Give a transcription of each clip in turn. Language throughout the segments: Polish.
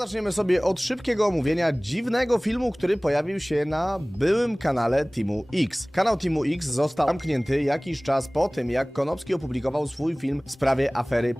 Zaczniemy sobie od szybkiego omówienia dziwnego filmu, który pojawił się na byłym kanale Teamu X. Kanał Teamu X został zamknięty jakiś czas po tym, jak Konopski opublikował swój film w sprawie afery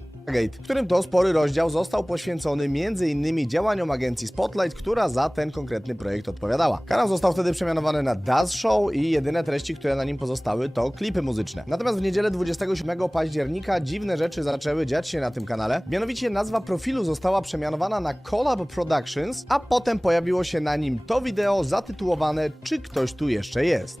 Gate, w którym to spory rozdział został poświęcony m.in. działaniom agencji Spotlight, która za ten konkretny projekt odpowiadała. Kanał został wtedy przemianowany na Daz Show i jedyne treści, które na nim pozostały to klipy muzyczne. Natomiast w niedzielę 27 października dziwne rzeczy zaczęły dziać się na tym kanale. Mianowicie nazwa profilu została przemianowana na Collab Productions, a potem pojawiło się na nim to wideo zatytułowane Czy ktoś tu jeszcze jest?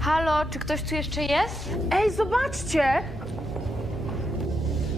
Halo, czy ktoś tu jeszcze jest? Ej, zobaczcie!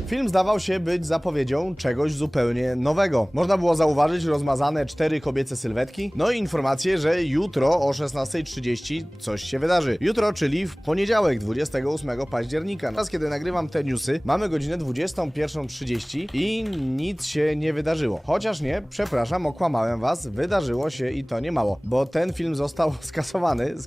Film zdawał się być zapowiedzią czegoś zupełnie nowego. Można było zauważyć rozmazane cztery kobiece sylwetki, no i informację, że jutro o 16.30 coś się wydarzy. Jutro, czyli w poniedziałek, 28 października. Teraz, kiedy nagrywam te newsy, mamy godzinę 21.30 i nic się nie wydarzyło. Chociaż nie, przepraszam, okłamałem was, wydarzyło się i to nie mało, bo ten film został skasowany z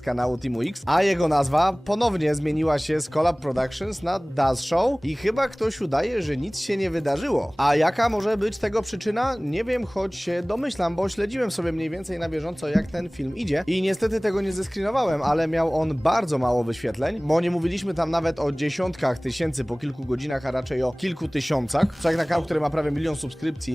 kanału Teamu X, a jego nazwa ponownie zmieniła się z Collab Productions na Daz Show i chyba ktoś udaje, że nic się nie wydarzyło. A jaka może być tego przyczyna? Nie wiem, choć się domyślam, bo śledziłem sobie mniej więcej na bieżąco, jak ten film idzie i niestety tego nie zeskrinowałem, ale miał on bardzo mało wyświetleń, bo nie mówiliśmy tam nawet o dziesiątkach tysięcy po kilku godzinach, a raczej o kilku tysiącach, jak na kanał, który ma prawie milion subskrypcji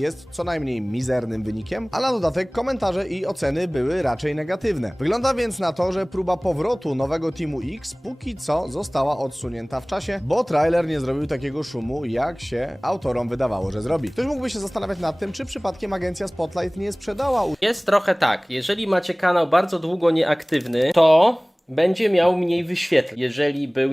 jest co najmniej mizernym wynikiem, a na dodatek komentarze i oceny były raczej negatywne. Wygląda więc na to, że próba powrotu nowego Teamu X póki co została odsunięta w czasie, bo trailer nie zrobił takiego szumu, jak się autorom wydawało, że zrobi. Ktoś mógłby się zastanawiać nad tym, czy przypadkiem agencja Spotlight nie sprzedała Jest trochę tak, jeżeli macie kanał bardzo długo nieaktywny, to będzie miał mniej wyświetleń, jeżeli był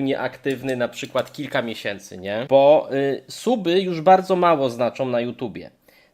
nieaktywny na przykład kilka miesięcy, nie? Bo y, suby już bardzo mało znaczą na YouTubie.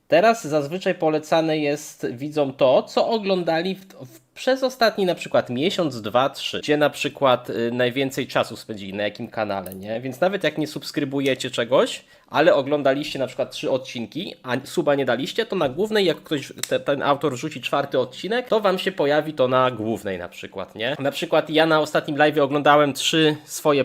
Teraz zazwyczaj polecane jest widzom to, co oglądali w, w, przez ostatni na przykład miesiąc, dwa, trzy, gdzie na przykład y, najwięcej czasu spędzili, na jakim kanale, nie? Więc nawet jak nie subskrybujecie czegoś, ale oglądaliście na przykład trzy odcinki, a suba nie daliście, to na głównej, jak ktoś, te, ten autor rzuci czwarty odcinek, to wam się pojawi to na głównej na przykład, nie? Na przykład ja na ostatnim live oglądałem trzy swoje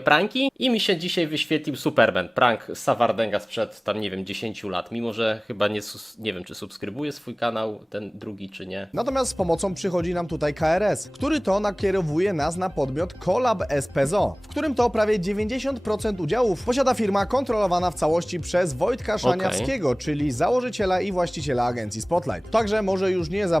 pranki i mi się dzisiaj wyświetlił Superman, prank z Sawardenga sprzed tam, nie wiem, 10 lat, mimo że chyba nie, nie wiem, czy subskrybuje swój kanał, ten drugi, czy nie. Natomiast z pomocą przychodzi nam tutaj KRS, który to nakierowuje nas na podmiot Collab SPZO, w którym to prawie 90% udziałów posiada firma kontrolowana w całości przez Wojtka Szaniawskiego, czyli założyciela i właściciela agencji Spotlight. Także może już nie za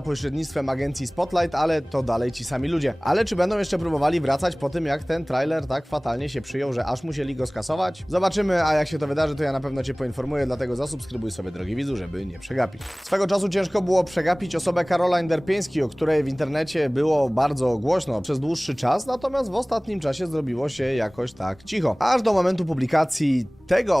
pośrednictwem agencji Spotlight, ale to dalej ci sami ludzie. Ale czy będą jeszcze próbowali wracać po tym, jak ten trailer tak fatalnie się przyjął, że aż musieli go skasować? Zobaczymy, a jak się to wydarzy, to ja na pewno Cię poinformuję, dlatego zasubskrybuj sobie, drogi widzu, żeby nie przegapić. Swego czasu ciężko było przegapić osobę Caroline Derpieński, o której w internecie było bardzo głośno przez dłuższy czas, natomiast w ostatnim czasie zrobiło się jakoś tak cicho. Aż do momentu publikacji tego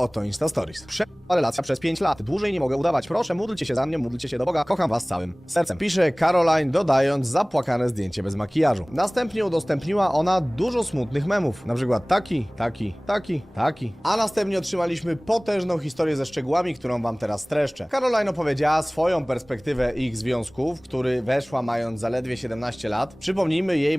oto Insta Stories. Przerwa relacja przez 5 lat. Dłużej nie mogę udawać. Proszę, módlcie się za mnie, módlcie się do Boga. Kocham was całym sercem. Pisze Caroline, dodając zapłakane zdjęcie bez makijażu. Następnie udostępniła ona dużo smutnych memów. Na przykład taki, taki, taki, taki. A następnie otrzymaliśmy potężną historię ze szczegółami, którą wam teraz streszczę. Caroline opowiedziała swoją perspektywę ich związku, w który weszła mając zaledwie 17 lat. Przypomnijmy, jej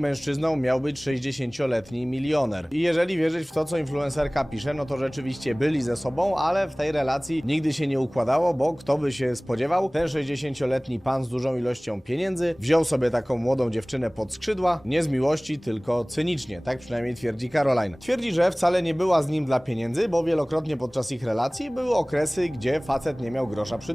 mężczyzną miał być 60-letni milioner. I jeżeli wierzyć w to, co influencerka pisze, no to rzeczywiście byli ze sobą, ale w tej relacji nigdy się nie układało, bo kto by się spodziewał, ten 60-letni pan z dużą ilością pieniędzy wziął sobie taką młodą dziewczynę pod skrzydła, nie z miłości, tylko cynicznie, tak przynajmniej twierdzi Caroline. Twierdzi, że wcale nie była z nim dla pieniędzy, bo wielokrotnie podczas ich relacji były okresy, gdzie facet nie miał grosza przy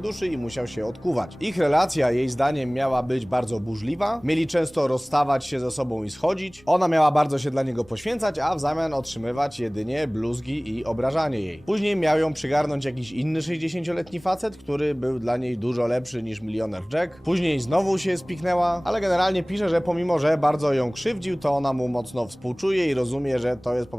duszy i musiał się odkuwać. Ich relacja, jej zdaniem, miała być bardzo burzliwa, mieli często rozstawać się ze sobą i schodzić, ona miała bardzo się dla niego poświęcać, a w zamian otrzymywać jedynie bluzgi i obrażanie jej. Później miał ją przygarnąć jakiś inny 60-letni facet, który był dla niej dużo lepszy niż milioner Jack. Później znowu się spiknęła, ale generalnie pisze, że pomimo, że bardzo ją krzywdził, to ona mu mocno współczuje i rozumie, że to jest po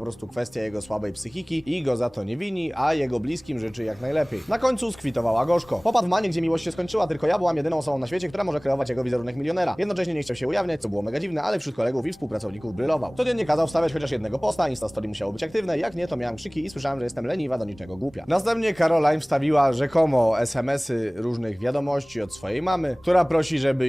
prostu kwestia jego słabej psychiki i go za to nie wini, a jego bliskim życzy jak najlepiej. Na końcu skwitowała gorzko. Popadł w manię, gdzie miłość się skończyła, tylko ja byłam jedyną osobą na świecie, która może kreować jego wizerunek milionera. Jednocześnie nie chciał się ujawniać, co było mega dziwne, ale wśród kolegów i współpracowników brylował. Codziennie kazał wstawiać chociaż jednego posta, Instastory musiało być aktywne, jak nie, to miałam krzyki i słyszałem, że jestem leniwa do niczego głupia. Następnie Caroline Wstawiła rzekomo SMS-y różnych wiadomości od swojej mamy, która prosi, żeby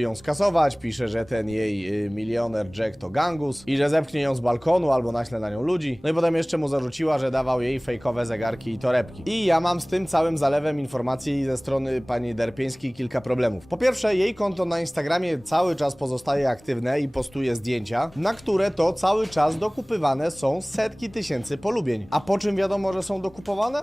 ją skasować, pisze, że ten jej y, milioner Jack to gangus i że zepchnie ją z balkonu albo naśle na nią ludzi. No i potem jeszcze mu zarzuciła, że dawał jej fejkowe zegarki i torebki. I ja mam z tym całym zalewem informacji ze strony pani Derpieńskiej kilka problemów. Po pierwsze, jej konto na Instagramie cały czas pozostaje aktywne i postuje zdjęcia, na które to cały czas dokupywane są setki tysięcy polubień. A po czym wiadomo, że są dokupowane?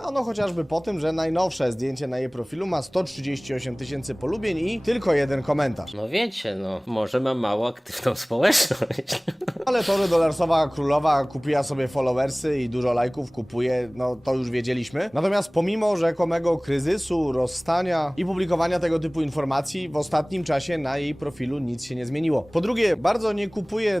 Ano chociażby po tym, że najnowsze zdjęcie na jej profilu ma 138 tysięcy polubień i tylko jeden komentarz. No wiecie, no, może ma mało aktywną społeczność. Ale to, że dolarsowa królowa kupiła sobie followersy i dużo lajków kupuje, no to już wiedzieliśmy. Natomiast pomimo rzekomego kryzysu, rozstania i publikowania tego typu informacji, w ostatnim czasie na jej profilu nic się nie zmieniło. Po drugie, bardzo nie kupuję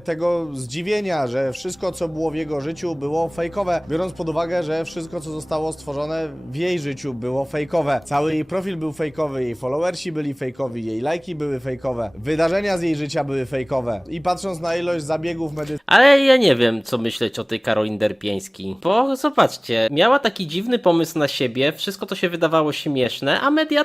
tego zdziwienia, że wszystko, co było w jego życiu, było fejkowe, biorąc pod uwagę, że wszystko, co zostało stworzone w jej życiu, było fejkowe. Cały jej profil był fejkowy, jej followersi byli fejkowi, jej lajki były fejkowe, wydarzenia z jej życia były fejkowe. I patrząc na ilość zabiegów medycznych, Ale ja nie wiem, co myśleć o tej Karolin Derpieńskiej. Bo zobaczcie, miała taki dziwny pomysł na siebie, wszystko to się wydawało śmieszne, a media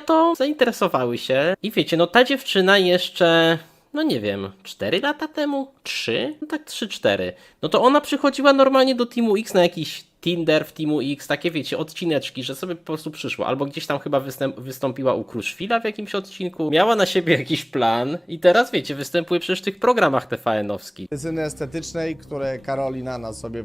to zainteresowały się. I wiecie, no ta dziewczyna jeszcze. No nie wiem, 4 lata temu? 3? No tak 3-4. No to ona przychodziła normalnie do Teamu X na jakiś Tinder w Teamu X, takie wiecie, odcineczki, że sobie po prostu przyszło. Albo gdzieś tam chyba występ, wystąpiła u Kruszwila w jakimś odcinku. Miała na siebie jakiś plan i teraz wiecie, występuje przecież w tych programach TVN-owskich. medycyny estetycznej, które Karolina na sobie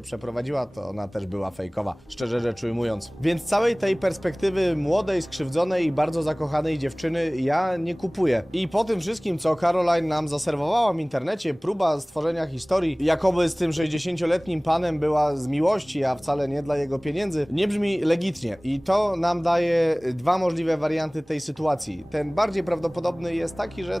przeprowadziła, to ona też była fejkowa, szczerze rzecz ujmując. Więc całej tej perspektywy młodej, skrzywdzonej i bardzo zakochanej dziewczyny ja nie kupuję. I po tym wszystkim, co Caroline nam zaserwowała w internecie, próba stworzenia historii, jakoby z tym 60-letnim panem była z miłości, a wcale nie dla jego pieniędzy, nie brzmi legitnie. I to nam daje dwa możliwe warianty tej sytuacji. Ten bardziej prawdopodobny jest taki, że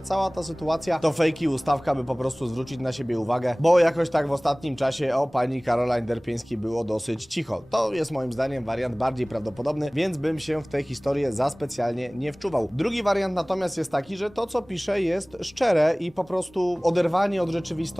cała ta sytuacja to fejki ustawka, by po prostu zwrócić na siebie uwagę, bo jakoś tak w ostatnim czasie o pani Caroline Derpieńskiej było dosyć cicho. To jest moim zdaniem wariant bardziej prawdopodobny, więc bym się w tę historię za specjalnie nie wczuwał. Drugi wariant natomiast jest taki, że to co pisze jest szczere i po prostu oderwanie od rzeczywistości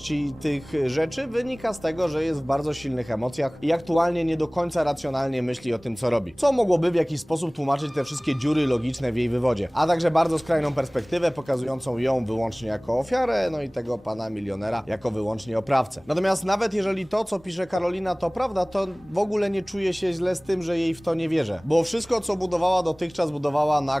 tych rzeczy wynika z tego, że jest w bardzo silnych emocjach i aktualnie nie do końca racjonalnie myśli o tym, co robi. Co mogłoby w jakiś sposób tłumaczyć te wszystkie dziury logiczne w jej wywodzie. A także bardzo skrajną perspektywę, pokazującą ją wyłącznie jako ofiarę, no i tego pana milionera jako wyłącznie oprawcę. Natomiast nawet jeżeli to, co pisze Karolina, to prawda, to w ogóle nie czuję się źle z tym, że jej w to nie wierzę. Bo wszystko, co budowała dotychczas, budowała na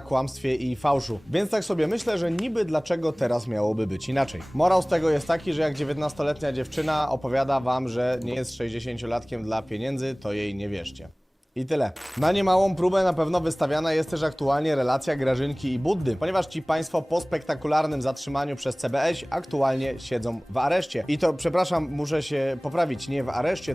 kłamstwie i fałszu. Więc tak sobie myślę, że niby dlaczego teraz miałoby być inaczej. Morał z tego jest taki, że jak 19-letnia dziewczyna opowiada wam, że nie jest 60-latkiem dla pieniędzy, to jej nie wierzcie. I tyle. Na niemałą próbę na pewno wystawiana jest też aktualnie relacja Grażynki i Buddy, ponieważ ci państwo po spektakularnym zatrzymaniu przez CBS aktualnie siedzą w areszcie. I to, przepraszam, muszę się poprawić, nie w areszcie,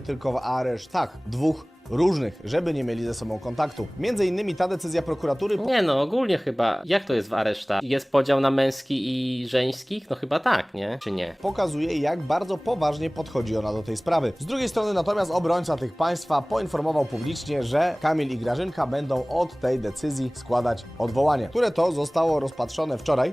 tylko w aresztach. Dwóch różnych, żeby nie mieli ze sobą kontaktu. Między innymi ta decyzja prokuratury Nie no, ogólnie chyba. Jak to jest w aresztach? Jest podział na męskich i żeńskich? No chyba tak, nie? Czy nie? pokazuje, jak bardzo poważnie podchodzi ona do tej sprawy. Z drugiej strony natomiast obrońca tych państwa poinformował publicznie, że Kamil i Grażynka będą od tej decyzji składać odwołanie, które to zostało rozpatrzone wczoraj,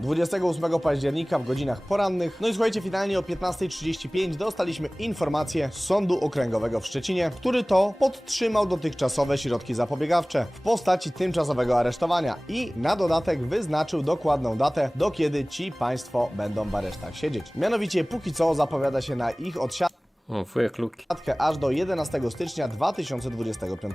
28 października w godzinach porannych. No i słuchajcie, finalnie o 15.35 dostaliśmy informację z Sądu Okręgowego w Szczecinie, który to podtrzymał dotychczasowe środki zapobiegawcze w postaci tymczasowego aresztowania i na dodatek wyznaczył dokładną datę, do kiedy ci państwo będą w aresztach siedzieć. Mianowicie póki co zapowiada się na ich odsiadkę O, wujek Luki. aż do 11 stycznia 2025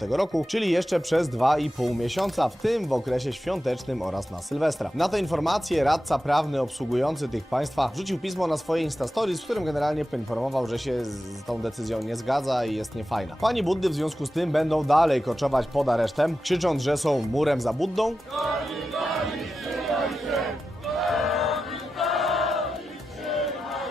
roku, czyli jeszcze przez 2,5 miesiąca, w tym w okresie świątecznym oraz na Sylwestra. Na te informacje radca prawny obsługujący tych państwa wrzucił pismo na swoje Instastories, w którym generalnie poinformował, że się z tą decyzją nie zgadza i jest niefajna. Pani Buddy w związku z tym będą dalej koczować pod aresztem, krzycząc, że są murem za Buddą,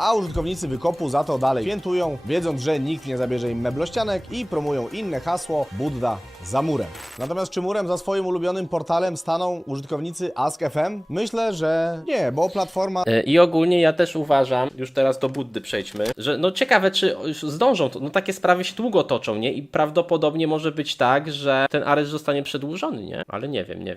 a użytkownicy wykopu za to dalej świętują, wiedząc, że nikt nie zabierze im meblościanek i promują inne hasło Budda za murem. Natomiast czy murem za swoim ulubionym portalem staną użytkownicy Ask.fm? Myślę, że nie, bo platforma E, I ogólnie ja też uważam, już teraz do Buddy przejdźmy, że no ciekawe, czy już zdążą, to, no takie sprawy się długo toczą, nie? I prawdopodobnie może być tak, że ten areszt zostanie przedłużony, nie? Ale nie wiem, nie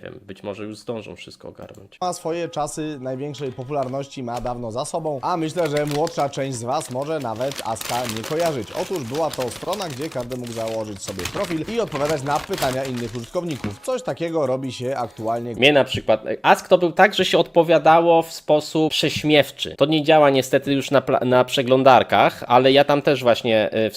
wiem, być może już zdążą wszystko ogarnąć. ma swoje czasy największej popularności ma dawno za sobą, a myślę, że młodsza część z Was może nawet Aska nie kojarzyć. Otóż była to strona, gdzie każdy mógł założyć sobie profil i odpowiadać na pytania innych użytkowników. Coś takiego robi się aktualnie Mnie na przykład. Ask to był tak, że się odpowiadało w sposób prześmiewczy. To nie działa niestety już na, na przeglądarkach, ale ja tam też właśnie y, w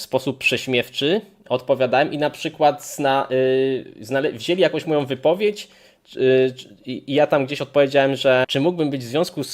sposób prześmiewczy odpowiadałem i na przykład zna, y, znale- wzięli jakąś moją wypowiedź. Y, I ja tam gdzieś odpowiedziałem, że czy mógłbym być w związku z,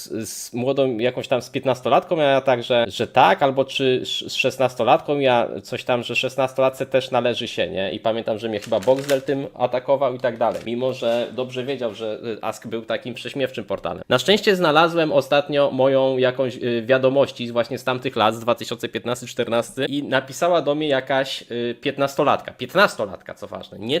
z, młodą jakąś tam z 15-latką, a ja tak, że, że tak, albo czy z 16-latką, ja coś tam, że 16-latce też należy się, nie? I pamiętam, że mnie chyba Boxdel tym atakował i tak dalej. Mimo, że dobrze wiedział, że y, Ask był takim prześmiewczym portalem. Na szczęście znalazłem ostatnio moją jakąś y, wiadomości właśnie z tamtych lat, z 2015-14 i napisała do mnie jakaś y, 15-latka. 15-latka, co ważne. Nie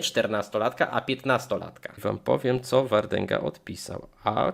14-latka, a 15-latka. Wam powiem, co Wardęga odpisał. A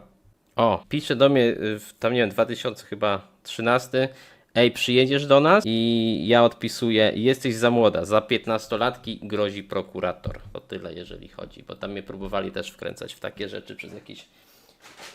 o, pisze do mnie y, w tam nie wiem, 2000 chyba 13. Ej, przyjedziesz do nas? I ja odpisuję, jesteś za młoda, za 15-latki grozi prokurator. To tyle, jeżeli chodzi, bo tam mnie próbowali też wkręcać w takie rzeczy przez jakieś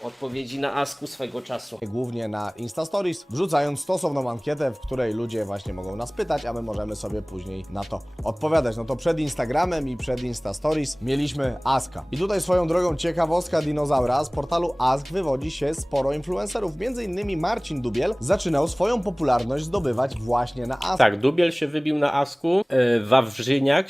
odpowiedzi na asku swego czasu. głównie na Insta Stories, wrzucając stosowną ankietę, w której ludzie właśnie mogą nas pytać, a my możemy sobie później na to odpowiadać. No to przed Instagramem i przed Insta Stories mieliśmy Aska. I tutaj swoją drogą ciekawostka dinozaura, z portalu Ask wywodzi się sporo influencerów, między innymi Marcin Dubiel zaczynał swoją popularność zdobywać właśnie na Ask. Tak, Dubiel się wybił na asku, yy, Wawrzyniak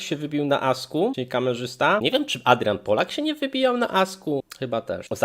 się wybił na asku, czyli kamerzysta. Nie wiem, czy Adrian Polak się nie wybijał na asku. Chyba też. O,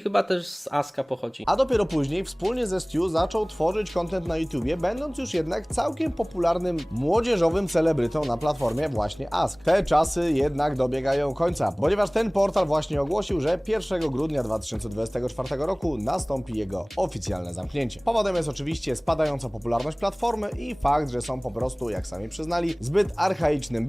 Chyba też z aska pochodzi. A dopiero później wspólnie ze Stu zaczął tworzyć content na YouTubie, będąc już jednak całkiem popularnym młodzieżowym celebrytą na platformie właśnie Ask. Te czasy jednak dobiegają końca, ponieważ ten portal właśnie ogłosił, że 1 grudnia 2024 roku nastąpi jego oficjalne zamknięcie. Powodem jest oczywiście spadająca popularność platformy i fakt, że są po prostu, jak sami przyznali, zbyt archaicznym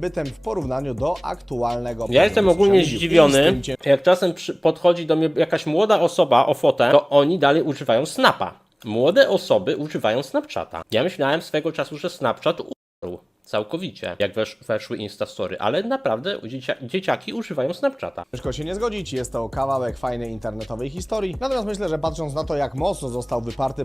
bytem w porównaniu do aktualnego. Ja jestem ogólnie zdziwiony, jak czasem podchodzi do mnie jakaś młoda osoba o fotę, to oni dalej używają Snapa. Młode osoby używają Snapchata. Ja myślałem swego czasu, że Snapchat umarł całkowicie, jak wesz, weszły Instastory, ale naprawdę dziecia, dzieciaki używają Snapchata. Ciężko się nie zgodzić, jest to kawałek fajnej internetowej historii. Natomiast myślę, że patrząc na to, jak mocno został wyparty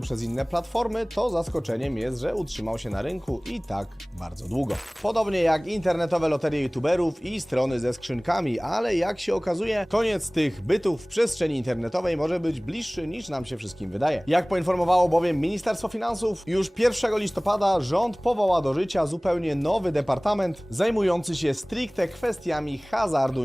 przez inne platformy, to zaskoczeniem jest, że utrzymał się na rynku i tak bardzo długo. Podobnie jak internetowe loterie youtuberów i strony ze skrzynkami, ale jak się okazuje, koniec tych bytów w przestrzeni internetowej może być bliższy niż nam się wszystkim wydaje. Jak poinformowało bowiem Ministerstwo Finansów, już 1 listopada rząd powoła do życia zupełnie nowy departament zajmujący się stricte kwestiami hazardu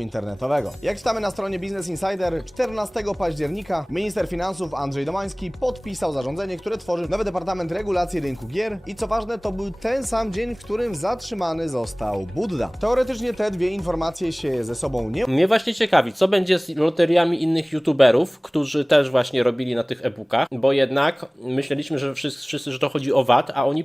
internetowego. Jak czytamy na stronie Business Insider, 14 października minister finansów Andrzej Domański podpisał zarządzenie, które tworzy nowy departament regulacji rynku gier i co ważne, to był ten sam dzień, w którym zatrzymany został Budda. Teoretycznie te dwie informacje się ze sobą nie Mnie właśnie ciekawi, co będzie z loteriami innych youtuberów, którzy też właśnie robili na tych e-bookach, bo jednak myśleliśmy, że wszyscy, wszyscy, że to chodzi o VAT, a oni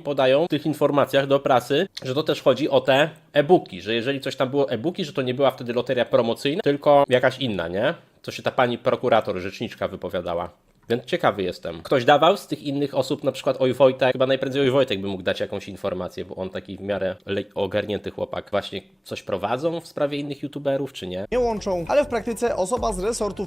podają w tych informacjach do prasy, że to też chodzi o te e-booki, że jeżeli coś tam było e-booki, że to nie była wtedy loteria promocyjna, tylko jakaś inna, nie? Co się ta pani prokurator, rzeczniczka wypowiadała. Więc ciekawy jestem. Ktoś dawał z tych innych osób, na przykład Oj Wojtek, chyba najprędzej Oj Wojtek by mógł dać jakąś informację, bo on taki w miarę ogarnięty chłopak. Właśnie coś prowadzą w sprawie innych youtuberów, czy nie? nie łączą, ale w praktyce osoba z resortu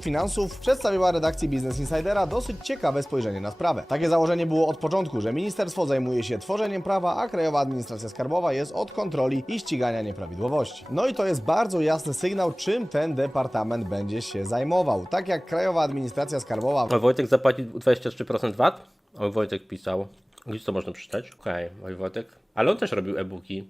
finansów przedstawiła redakcji Business Insidera dosyć ciekawe spojrzenie na sprawę. Takie założenie było od początku, że ministerstwo zajmuje się tworzeniem prawa, a Krajowa Administracja Skarbowa jest od kontroli i ścigania nieprawidłowości. No i to jest bardzo jasny sygnał, czym ten departament będzie się zajmował. Tak jak Krajowa Administracja Skarbowa Oj Wojtek zapłacił 23% VAT? Oj Wojtek pisał. Gdzieś to można przeczytać? Okej, Oj Wojtek. Ale on też robił e-booki.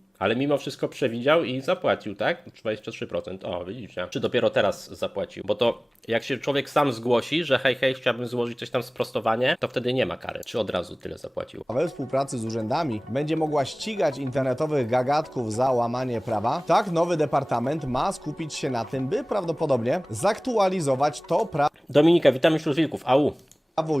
Ale mimo wszystko przewidział i zapłacił, tak? 23%. O, widzicie. Czy dopiero teraz zapłacił? Bo to jak się człowiek sam zgłosi, że hej, hej, chciałbym złożyć coś tam sprostowanie, to wtedy nie ma kary. Czy od razu tyle zapłacił? we współpracy z urzędami będzie mogła ścigać internetowych gagatków za łamanie prawa, tak nowy departament ma skupić się na tym, by prawdopodobnie zaktualizować to prawo. Dominika, witamy wśród wilków. Au. Prawo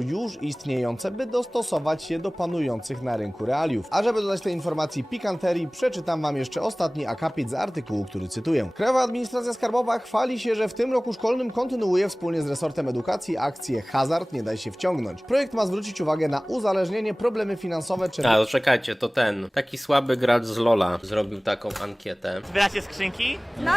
już istniejące, by dostosować się do panujących na rynku realiów. A żeby dodać tej informacji pikanterii, przeczytam Wam jeszcze ostatni akapit z artykułu, który cytuję. Krajowa Administracja Skarbowa chwali się, że w tym roku szkolnym kontynuuje wspólnie z resortem edukacji akcję Hazard nie daj się wciągnąć. Projekt ma zwrócić uwagę na uzależnienie, problemy finansowe czy A, czekajcie, to ten. Taki słaby gracz z Lola zrobił taką ankietę. Zbieracie skrzynki? No,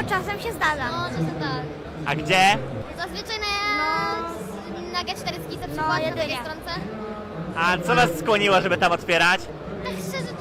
czasem się zdarza. No, to tak. A gdzie? Zazwyczaj na, na G4 na przykład, na jedynie. drugiej stronce. A co was skłoniło, żeby tam otwierać? Tak szczerze,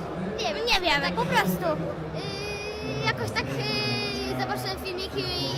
nie wiem, nie wiem, tak po prostu. Yy, jakoś tak yy, zobaczyłem filmiki i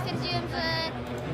stwierdziłem, że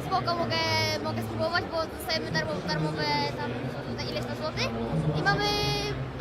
spoko, mogę, mogę spróbować, bo dostajemy darmo, darmowe tam ileś tam złotych i mamy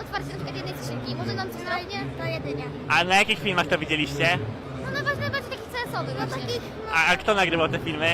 otwarcie na przykład jednej skrzynki. Może nam coś zrobinie? To jedynie. A na jakich filmach to widzieliście? No najbardziej, najbardziej takich CS-owych no, takich, no, A, a kto nagrywał te filmy?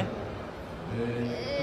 yy,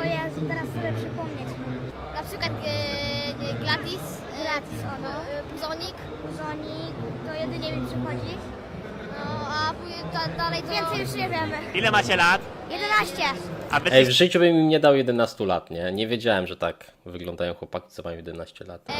o Jezu, teraz sobie przypomnieć. Na przykład yy, Gladys, Gladys, ono, Puzonik. Puzonik, to jedynie mi przychodzi. No, a później da, dalej to... Więcej już nie wiemy. Ile macie lat? 11. A wy Ej, w życiu bym im nie dał 11 lat, nie? Nie wiedziałem, że tak wyglądają chłopaki, co mają 11 lat. No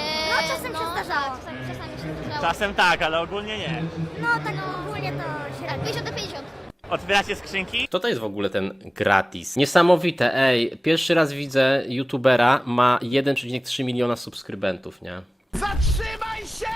czasem się zdarzało. Czasami, czasami się zdarzało. Czasem tak, ale ogólnie nie. No tak ogólnie to średnio. 50 do 50. Otwieracie skrzynki? Kto to jest w ogóle ten gratis? Niesamowite, ej, pierwszy raz widzę youtubera, ma 1,3 miliona subskrybentów, nie? Zatrzymaj się!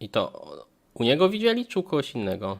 I to u niego widzieli, czy u kogoś innego?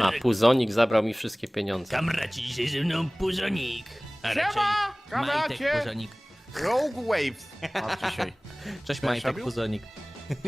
A, Puzonik zabrał mi wszystkie pieniądze. Kamraci dzisiaj ze mną Puzonik. A raczej Siema, Majtek kamracie. Puzonik. Rogue Waves. A dzisiaj. Cześć Majtek robił? Puzonik.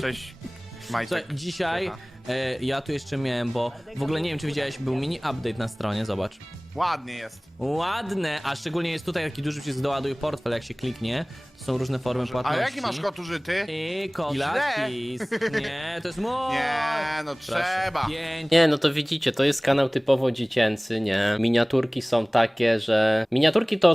Cześć. Słuchaj, Majtek. dzisiaj Aha. E, ja tu jeszcze miałem, bo w ogóle nie wiem czy widziałeś, był mini update na stronie, zobacz. Ładnie jest. Ładne, a szczególnie jest tutaj taki duży przycisk doładuj portfel, jak się kliknie. To są różne formy A płatności. jaki masz kot użyty? I kolatis. Nie, to jest mój. Nie, no Proszę. trzeba. Pięć. Nie, no to widzicie, to jest kanał typowo dziecięcy, nie? Miniaturki są takie, że... Miniaturki to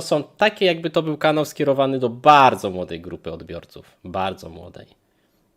są takie, jakby to był kanał skierowany do bardzo młodej grupy odbiorców. Bardzo młodej.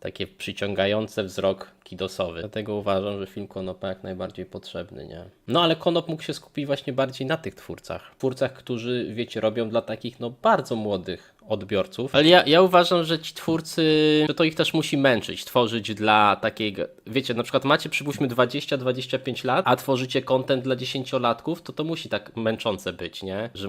Takie przyciągające wzrok kidosowy. Dlatego uważam, że film Konopa jak najbardziej potrzebny, nie? No ale Konop mógł się skupić właśnie bardziej na tych twórcach. Twórcach, którzy, wiecie, robią dla takich, no, bardzo młodych odbiorców. Ale ja, ja uważam, że ci twórcy, że to ich też musi męczyć, tworzyć dla takiego, wiecie, na przykład macie przypuśćmy 20-25 lat, a tworzycie content dla dziesięciolatków, to to musi tak męczące być, nie? Że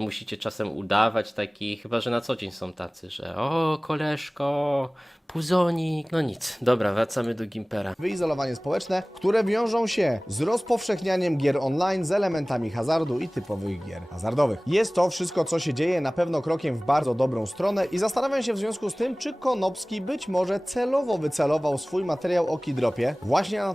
musicie czasem udawać takich, chyba że na co dzień są tacy, że o, koleżko, puzonik, no nic. Dobra, wracamy do Gimpera. Wyizolowanie społeczne, które wiążą się z rozpowszechnianiem gier online z elementami hazardu i typowych gier hazardowych. Jest to wszystko, co się dzieje, na pewno krokiem w bardzo dobrą stronę i zastanawiam się w związku z tym, czy Konopski być może celowo wycelował swój materiał o Kidropie właśnie na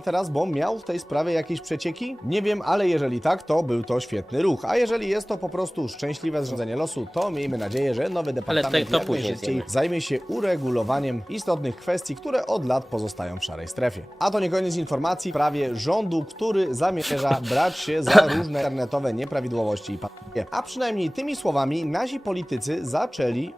teraz, bo miał w tej sprawie jakieś przecieki? Nie wiem, ale jeżeli tak, to był to świetny ruch, a jeżeli jest to po prostu szczęśliwe zrządzenie losu, to miejmy nadzieję, że nowy departament to jak później najszybciej zjemy. zajmie się uregulowaniem istotnych kwestii, które od lat pozostają w szarej strefie. A to nie koniec informacji w sprawie rządu, który zamierza brać się za różne internetowe nieprawidłowości i patologie. A przynajmniej tymi słowami nasi politycy zaczęli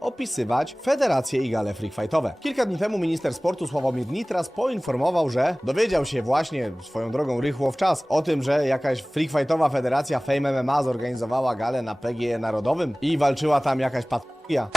opisywać federacje i gale freakfightowe. Kilka dni temu minister sportu Sławomir Nitras poinformował, że dowiedział się właśnie swoją drogą rychło w czas o tym, że jakaś freakfightowa federacja Fame MMA zorganizowała galę na PGE Narodowym i walczyła tam jakaś patologia.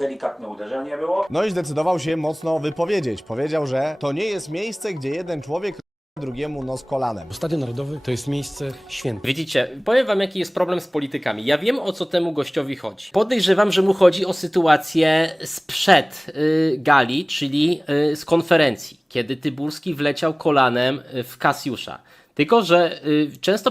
Delikatne uderzenie było. No i zdecydował się mocno wypowiedzieć. Powiedział, że to nie jest miejsce, gdzie jeden człowiek drugiemu nos kolanem. Stadion Narodowy to jest miejsce święte. Widzicie, powiem wam jaki jest problem z politykami. Ja wiem o co temu gościowi chodzi. Podejrzewam, że mu chodzi o sytuację sprzed y, gali, czyli y, z konferencji, kiedy Tyburski wleciał kolanem y, w Kasiusza. Tylko, że y, często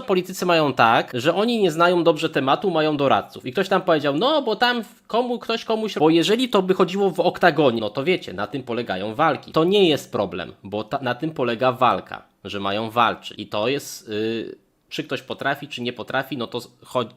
politycy mają tak, że oni nie znają dobrze tematu, mają doradców. I ktoś tam powiedział, no bo tam komu, ktoś komuś. Bo jeżeli to by chodziło w oktagonie, no to wiecie, na tym polegają walki. To nie jest problem, bo ta, na tym polega walka, że mają walczyć. I to jest. y, czy ktoś potrafi, czy nie potrafi, no to,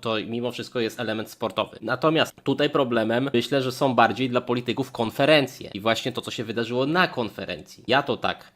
to mimo wszystko jest element sportowy. Natomiast tutaj problemem myślę, że są bardziej dla polityków konferencje i właśnie to, co się wydarzyło na konferencji. Ja to tak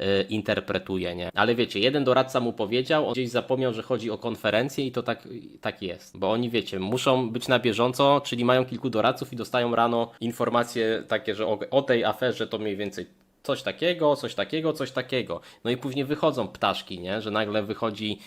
y, interpretuję, nie? Ale wiecie, jeden doradca mu powiedział, on gdzieś zapomniał, że chodzi o konferencję i to tak, tak jest. Bo oni, wiecie, muszą być na bieżąco, czyli mają kilku doradców i dostają rano informacje takie, że o, o tej aferze to mniej więcej coś takiego, coś takiego, coś takiego. No i później wychodzą ptaszki, nie? Że nagle wychodzi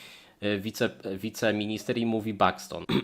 wice, wiceminister i mówi Buxton.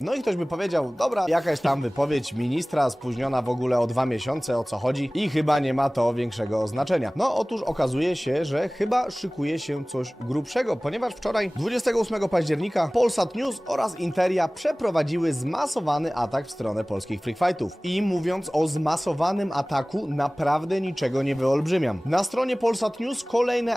No i ktoś by powiedział, dobra, jakaś tam wypowiedź ministra spóźniona w ogóle o dwa miesiące, o co chodzi i chyba nie ma to większego znaczenia. No otóż okazuje się, że chyba szykuje się coś grubszego, ponieważ wczoraj, 28 października, Polsat News oraz Interia przeprowadziły zmasowany atak w stronę polskich freakfightów. I mówiąc o zmasowanym ataku, naprawdę niczego nie wyolbrzymiam. Na stronie Polsat News kolejne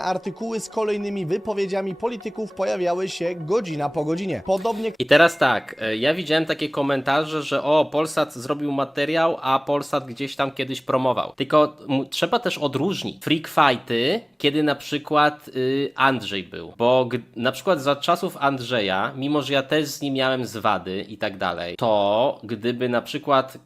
artykuły z kolejnymi wypowiedziami polityków pojawiały zmieniały się godzina po godzinie. Podobnie I teraz tak, e, ja widziałem takie komentarze, że o, Polsat zrobił materiał, a Polsat gdzieś tam kiedyś promował. Tylko m- trzeba też odróżnić freak fighty, kiedy na przykład y, Andrzej był. Bo g- na przykład za czasów Andrzeja, mimo że ja też z nim miałem zwady i tak dalej, to gdyby na przykład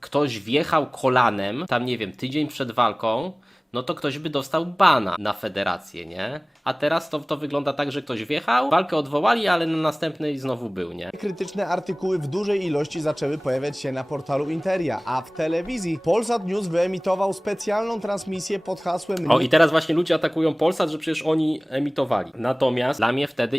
ktoś wjechał kolanem, tam nie wiem, tydzień przed walką, no to ktoś by dostał bana na federację, nie? A teraz to, to wygląda tak, że ktoś wjechał, walkę odwołali, ale na następnej znowu był, nie? krytyczne artykuły w dużej ilości zaczęły pojawiać się na portalu Interia, a w telewizji Polsat News wyemitował specjalną transmisję pod hasłem O i teraz właśnie ludzie atakują Polsat, że przecież oni emitowali. Natomiast dla mnie wtedy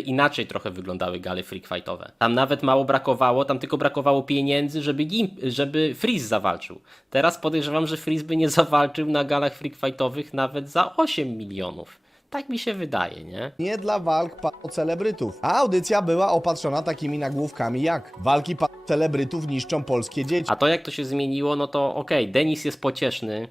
inaczej trochę wyglądały gale freak fightowe. Tam nawet mało brakowało, tam tylko brakowało pieniędzy, żeby, Gimp, żeby Freeze zawalczył. Teraz podejrzewam, że Freeze by nie zawalczył na galach freak fightowych nawet za 8 milionów. Tak mi się wydaje, nie? nie dla walk pa- celebrytów. A audycja była opatrzona takimi nagłówkami jak Walki pa- celebrytów niszczą polskie dzieci. A to jak to się zmieniło, no to okej, Denis jest pocieszny.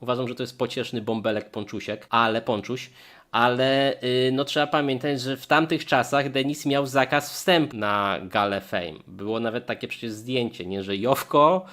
Uważam, że to jest pocieszny bąbelek ponczusiek, ale ponczuś. Ale y, no trzeba pamiętać, że w tamtych czasach Denis miał zakaz wstępu na Galę Fame. Było nawet takie przecież zdjęcie, nie, że Jowko,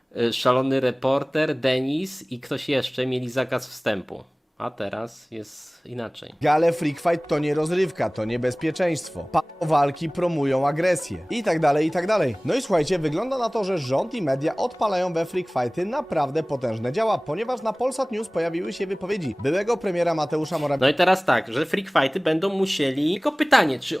y, szalony reporter, Denis i ktoś jeszcze mieli zakaz wstępu. A teraz jest inaczej. Gale Freak Fight to nie rozrywka, to niebezpieczeństwo. Pa walki promują agresję. I tak dalej, i tak dalej. No i słuchajcie, wygląda na to, że rząd i media odpalają we Freak Fighty naprawdę potężne działa, ponieważ na Polsat News pojawiły się wypowiedzi byłego premiera Mateusza Morawieckiego. No i teraz tak, że freak fighty będą musieli. Tylko pytanie, czy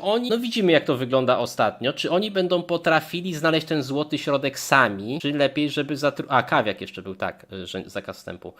oni. No widzimy, jak to wygląda ostatnio. Czy oni będą potrafili znaleźć ten złoty środek sami, czy lepiej, żeby zatru... A, kawiak jeszcze był, tak, że zakaz wstępu.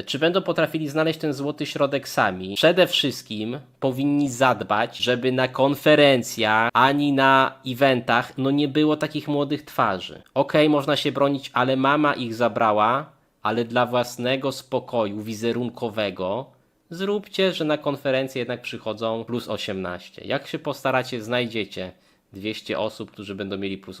Czy będą potrafili znaleźć ten złoty środek sami? Przede wszystkim powinni zadbać, żeby na konferencjach ani na eventach no nie było takich młodych twarzy. Okej, można się bronić, ale mama ich zabrała, ale dla własnego spokoju wizerunkowego Zróbcie, że na konferencję jednak przychodzą plus 18. Jak się postaracie, znajdziecie 200 osób, którzy będą mieli plus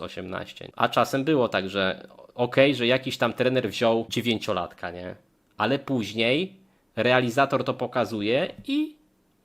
18. A czasem było tak, że okej, że jakiś tam trener wziął dziewięciolatka, nie? Ale później realizator to pokazuje i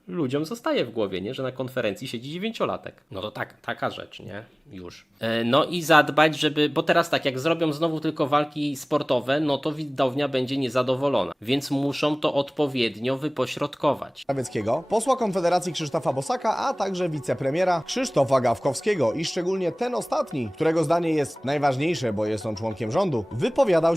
ludziom zostaje w głowie, nie? że na konferencji siedzi dziewięciolatek. No to tak, taka rzecz, nie? Już. E, No i zadbać, żeby, bo teraz tak, jak zrobią znowu tylko walki sportowe, no to widownia będzie niezadowolona. Więc muszą to odpowiednio wypośrodkować. Morawieckiego, posła Konfederacji Krzysztofa Bosaka, a także wicepremiera Krzysztofa Gawkowskiego. I szczególnie ten ostatni, którego zdanie jest najważniejsze, bo jest on członkiem rządu, wypowiadał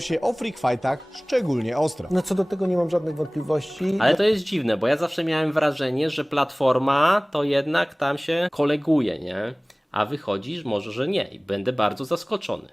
się o freak fightach szczególnie ostro. No co do tego nie mam żadnych wątpliwości. Ale to jest dziwne, bo ja zawsze miałem wrażenie, że platforma to jednak tam się koleguje, nie? A wychodzi, że może, że nie. I będę bardzo zaskoczony.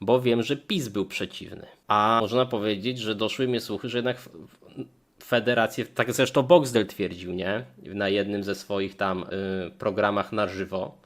Bo wiem, że PiS był przeciwny. A można powiedzieć, że doszły mnie słuchy, że jednak federacje, tak zresztą Boxdel twierdził, nie? Na jednym ze swoich tam y, programach na żywo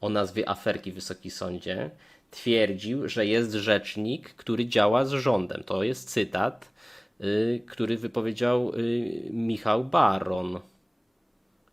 o nazwie Aferki Wysoki Sądzie, twierdził, że jest rzecznik, który działa z rządem. To jest cytat, y, który wypowiedział y, Michał Baron,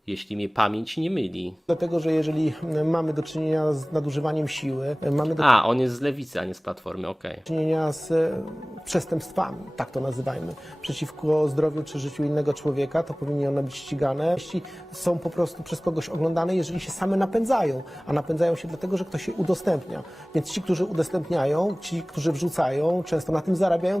jeśli mnie pamięć nie myli. Dlatego, że jeżeli mamy do czynienia z nadużywaniem siły, mamy do A, on jest z lewicy, a nie z platformy, okej. czynienia z e, przestępstwami, tak to nazywajmy, przeciwko zdrowiu czy życiu innego człowieka, to powinny one być ścigane. Jeśli są po prostu przez kogoś oglądane, jeżeli się same napędzają, a napędzają się dlatego, że ktoś je udostępnia. Więc ci, którzy udostępniają, ci, którzy wrzucają, często na tym zarabiają,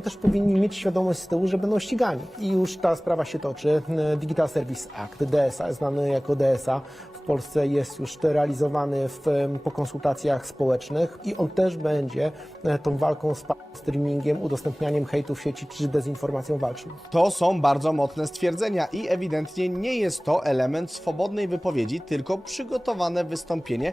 też powinni mieć świadomość z tyłu, że będą ścigani. I już ta sprawa się toczy. E, Digital Service Act, DSA, znany jako DSA, w Polsce jest już realizowany w, po konsultacjach społecznych i on też będzie e, tą walką z streamingiem, udostępnianiem hejtu w sieci czy dezinformacją walczył. To są bardzo mocne stwierdzenia i ewidentnie nie jest to element swobodnej wypowiedzi, tylko przygotowane wystąpienie,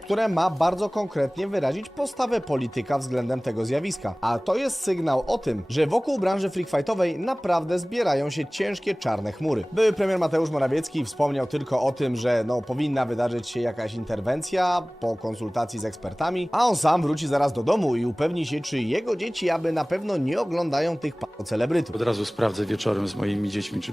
które ma bardzo konkretnie wyrazić postawę polityka względem tego zjawiska. A to jest sygnał o tym, że wokół branży freakfightowej naprawdę zbierają się ciężkie czarne chmury. Były premier Mateusz Morawiecki wspomniał tylko o tym, że no powinna wydarzyć się jakaś interwencja po konsultacji z ekspertami, a on sam wróci zaraz do domu i upewni się, czy jego dzieci aby na pewno nie oglądają tych celebrytów. Od razu sprawdzę wieczorem z moimi dziećmi, czy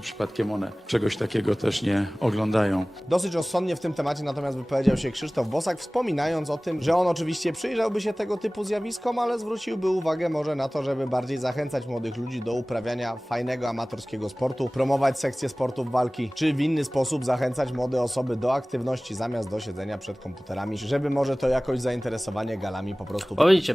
przypadkiem one czegoś takiego też nie oglądają. Dosyć rozsądnie w tym temacie natomiast wypowiedział się Krzysztof Bosak, wspominając o tym, że on oczywiście przyjrzałby się tego typu zjawiskom, ale zwróciłby uwagę może na to, żeby bardziej zachęcać młodych ludzi do uprawiania fajnego amatorskiego sportu, promować sekcję sportów walki, czy w inny sposób zachęcać młodych młode osoby do aktywności zamiast do siedzenia przed komputerami, żeby może to jakoś zainteresowanie galami po prostu Bo widzicie,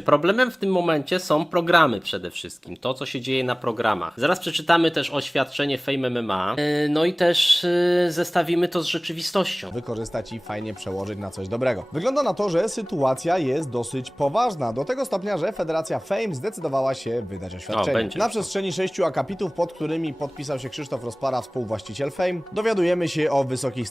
problemem w tym momencie są programy przede wszystkim. To, co się dzieje na programach. Zaraz przeczytamy też oświadczenie Fame MMA. Yy, No i też yy, zestawimy to z rzeczywistością. wykorzystać i fajnie przełożyć na coś dobrego. Wygląda na to, że sytuacja jest dosyć poważna, do tego stopnia, że Federacja Fame zdecydowała się wydać oświadczenie. będzie. na przestrzeni sześciu akapitów, pod którymi podpisał się Krzysztof Rozpara, współwłaściciel Fame, dowiadujemy się o wysokich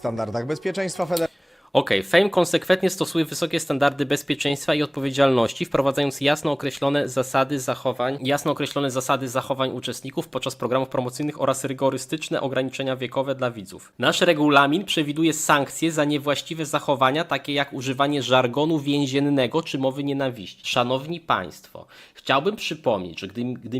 standardach bezpieczeństwa Federacji. Okej, Fame konsekwentnie stosuje wysokie standardy bezpieczeństwa i odpowiedzialności, wprowadzając jasno określone zasady zachowań, jasno określone zasady zachowań uczestników podczas programów promocyjnych oraz rygorystyczne ograniczenia wiekowe dla widzów. Nasz regulamin przewiduje sankcje za niewłaściwe zachowania, takie jak używanie żargonu więziennego czy mowy nienawiści. Szanowni Państwo, chciałbym przypomnieć, że gdy, gdy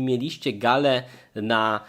mieliście galę na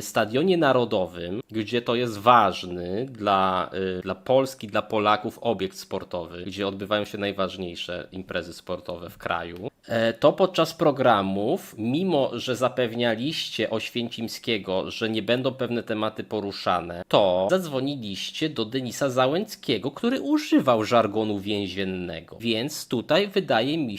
Stadionie Narodowym, gdzie to jest ważny dla, y, dla Polski, dla Polaków obiekt sportowy, gdzie odbywają się najważniejsze imprezy sportowe w kraju, e, to podczas programów, mimo że zapewnialiście Oświęcimskiego, że nie będą pewne tematy poruszane, to zadzwoniliście do Denisa Załęckiego, który używał żargonu więziennego. Więc tutaj wydaje mi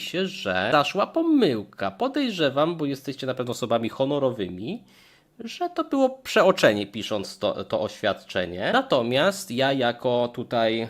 się, że zaszła pomyłka. Podejrzewam, bo jesteście na pewno osobami honorowymi, że to było przeoczenie pisząc to, to oświadczenie. Natomiast ja jako tutaj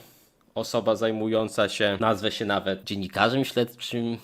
osoba zajmująca się, nazwę się nawet dziennikarzem śledczym,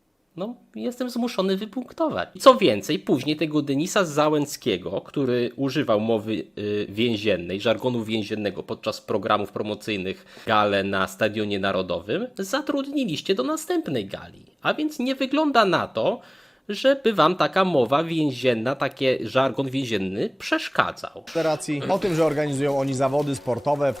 no, jestem zmuszony wypunktować. Co więcej, później tego Denisa Załęckiego, który używał mowy y, więziennej, żargonu więziennego podczas programów promocyjnych gale na Stadionie Narodowym, zatrudniliście do następnej gali. A więc nie wygląda na to, żeby wam taka mowa więzienna, taki żargon więzienny przeszkadzał. Federacji, o tym, że organizują oni zawody sportowe, w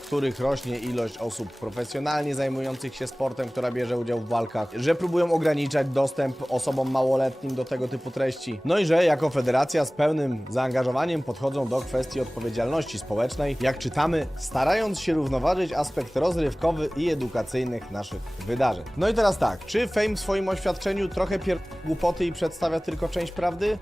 których rośnie ilość osób profesjonalnie zajmujących się sportem, która bierze udział w walkach, że próbują ograniczać dostęp osobom małoletnim do tego typu treści, no i że jako federacja z pełnym zaangażowaniem podchodzą do kwestii odpowiedzialności społecznej, jak czytamy, starając się równoważyć aspekt rozrywkowy i edukacyjnych naszych wydarzeń. No i teraz tak, czy Fame w swoim oświadczeniu trochę pier... głupoty i przedstawia tylko część prawdy?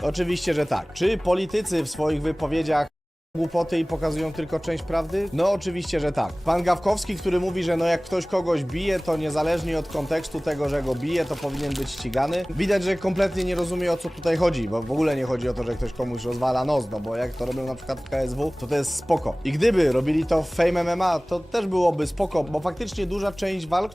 Oczywiście, że tak. Czy politycy w swoich wypowiedziach głupoty i pokazują tylko część prawdy? No oczywiście, że tak. Pan Gawkowski, który mówi, że no jak ktoś kogoś bije, to niezależnie od kontekstu tego, że go bije, to powinien być ścigany. Widać, że kompletnie nie rozumie o co tutaj chodzi, bo w ogóle nie chodzi o to, że ktoś komuś rozwala nos, no bo jak to robią na przykład w KSW, to to jest spoko. I gdyby robili to w Fame MMA, to też byłoby spoko, bo faktycznie duża część walk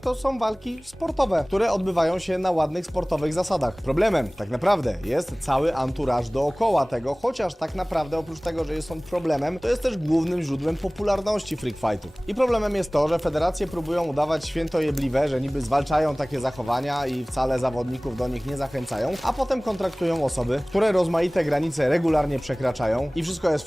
to są walki sportowe, które odbywają się na ładnych sportowych zasadach. Problemem tak naprawdę jest cały anturaż dookoła tego, chociaż tak naprawdę oprócz tego, że jest on problemem, to jest też głównym źródłem popularności freak fightów. I problemem jest to, że federacje próbują udawać świętojebliwe, że niby zwalczają takie zachowania i wcale zawodników do nich nie zachęcają, a potem kontraktują osoby, które rozmaite granice regularnie przekraczają i wszystko jest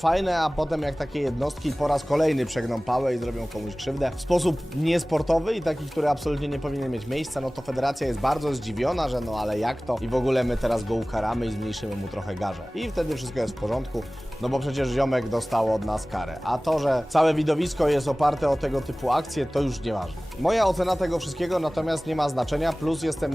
fajne, a potem jak takie jednostki po raz kolejny przegną pałę i zrobią komuś krzywdę w sposób niesportowy i taki, który absolutnie nie powinien mieć miejsca, no to federacja jest bardzo zdziwiona, że no ale jak to? I w ogóle my teraz go ukaramy i zmniejszymy mu trochę garzę. I wtedy wszystko jest w porządku, no bo przecież ziomek dostał od nas karę. A to, że całe widowisko jest oparte o tego typu akcje, to już nieważne. Moja ocena tego wszystkiego natomiast nie ma znaczenia, plus jestem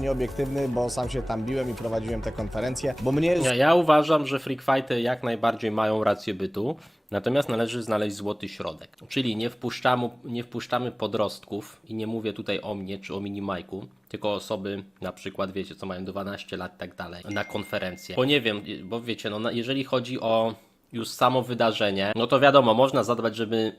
nieobiektywny, bo sam się tam biłem i prowadziłem te konferencje, bo mnie Ja, ja uważam, że freak fighty jak najbardziej mają rację bytu, natomiast należy znaleźć złoty środek. Czyli nie wpuszczamy, nie wpuszczamy podrostków i nie mówię tutaj o mnie czy o minimajku, tylko osoby na przykład, wiecie, co mają 12 lat i tak dalej, na konferencję. Bo nie wiem, bo wiecie, no jeżeli chodzi o już samo wydarzenie, no to wiadomo, można zadbać, żeby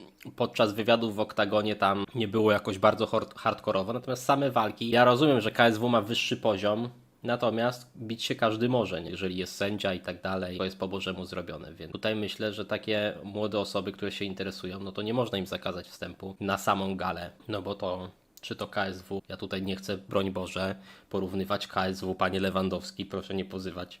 podczas wywiadów w oktagonie tam nie było jakoś bardzo hard- hardkorowo, natomiast same walki, ja rozumiem, że KSW ma wyższy poziom, Natomiast bić się każdy może, jeżeli jest sędzia i tak dalej, to jest po Bożemu zrobione. Więc tutaj myślę, że takie młode osoby, które się interesują, no to nie można im zakazać wstępu na samą galę, no bo to czy to KSW, ja tutaj nie chcę, broń Boże, porównywać KSW, panie Lewandowski, proszę nie pozywać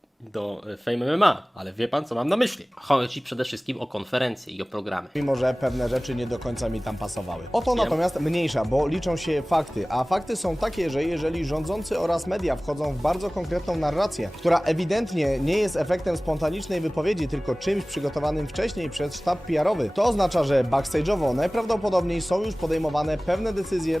do e, Fame MMA, ale wie pan, co mam na myśli. Chodzi przede wszystkim o konferencje i o programy. mimo że pewne rzeczy nie do końca mi tam pasowały. O to natomiast mniejsza, bo liczą się fakty, a fakty są takie, że jeżeli rządzący oraz media wchodzą w bardzo konkretną narrację, która ewidentnie nie jest efektem spontanicznej wypowiedzi, tylko czymś przygotowanym wcześniej przez sztab PR-owy, to oznacza, że backstage'owo najprawdopodobniej są już podejmowane pewne decyzje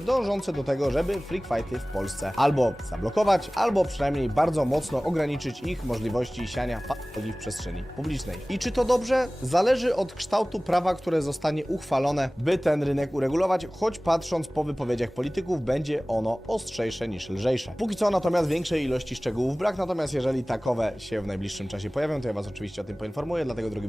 dążące do tego, żeby freak fighty w Polsce albo zablokować, albo przynajmniej bardzo mocno ograniczyć ich możliwości możliwości siania patologii w przestrzeni publicznej. I czy to dobrze? Zależy od kształtu prawa, które zostanie uchwalone, by ten rynek uregulować, choć patrząc po wypowiedziach polityków, będzie ono ostrzejsze niż lżejsze. Póki co natomiast większej ilości szczegółów brak, natomiast jeżeli takowe się w najbliższym czasie pojawią, to ja Was oczywiście o tym poinformuję, dlatego drogi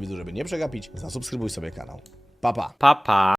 widzu, żeby nie przegapić, zasubskrybuj sobie kanał. Pa, pa! Pa, pa.